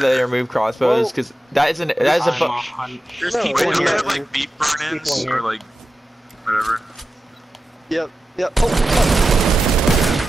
they remove crossbows Well, because that is an that is a I'm bu- a hun- There's No, people wait, here. have like beep burn-ins or like whatever. Yep. Yep. Oh,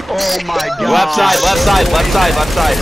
Oh my god. left side, left side, left side, left side.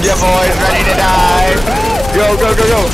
Yeah, boys, ready to die. Go, go, go, go.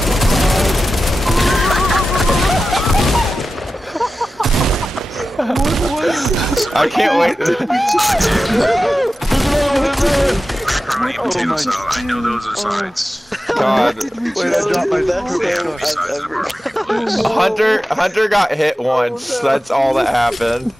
I can't wait. Oh Macaroni and potato salad. I know those are sides. God, Wait, I dropped my Best best family I've sides ever. ever. Hunter Hunter got hit oh, once. That's all that happened.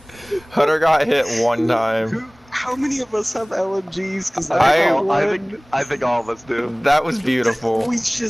Hunter got hit one time. How many of us have LMGs? Because I- I think I think all of us do. That was beautiful. we just